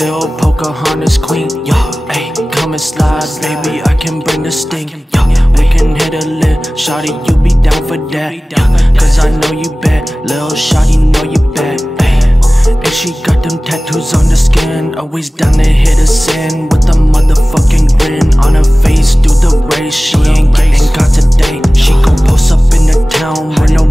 Lil Pocahontas queen, yo. Ayy, come and slide, baby. I can bring the sting, yo. We can hit a lid, shawty. You be down for that. Cause I know you bad, Lil Shawty know you bad. Ayy. And she got them tattoos on the skin, always down to hit a sin with a motherfucking grin on her face. Do the race, she ain't getting caught today. She gon' post up in the town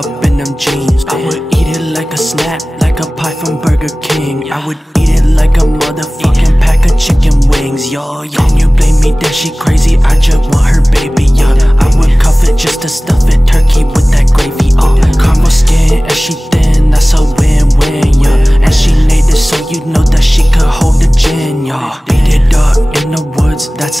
up in them jeans. I would eat it like a snack, like a pie from Burger King. I would eat it like a motherfucking pack of chicken wings. Yo, yo, you blame me that she crazy. I just want her baby. Yeah, I would cuff it just to stuff it. Turkey with that gravy. Uh, caramel skin and she thin. That's a win-win. Yeah, and she native, so you know that she could hold the gin. Y'all. Yeah, beat it up in the woods. That's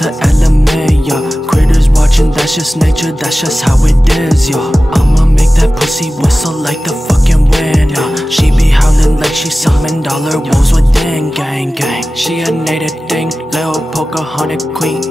an element. Yeah, critters watching. That's just nature. That's just how it is. Yeah, I'ma make that pussy whistle like the fucking wind. Yeah, she be howling like she summoned all her wolves within. Gang, gang. She a native thing, Lil Pocahontas queen.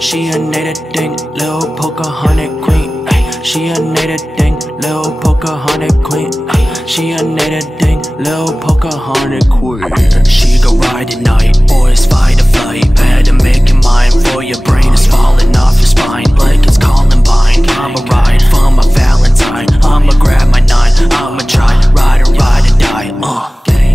She a native thing, Lil Pocahontas queen. She a native thing, Lil Pocahontas queen. She a native thing, Lil Pocahontas queen. She go ride at night, boys fight a flight. Better make it mine,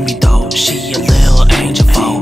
me though? She a little angel foe.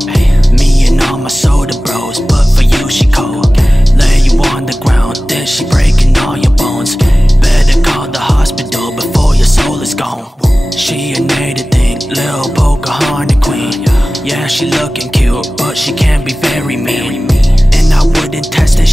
Me and all my soda bros, but for you she cold. Lay you on the ground, then she breaking all your bones. Better call the hospital before your soul is gone. She a native thing, little Pocahontas queen. Yeah, she looking cute, but she can be very mean. And I wouldn't test it,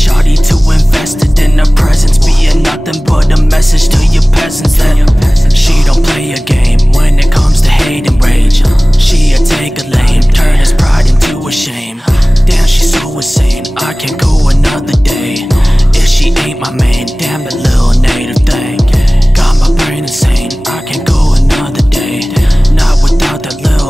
my man down below.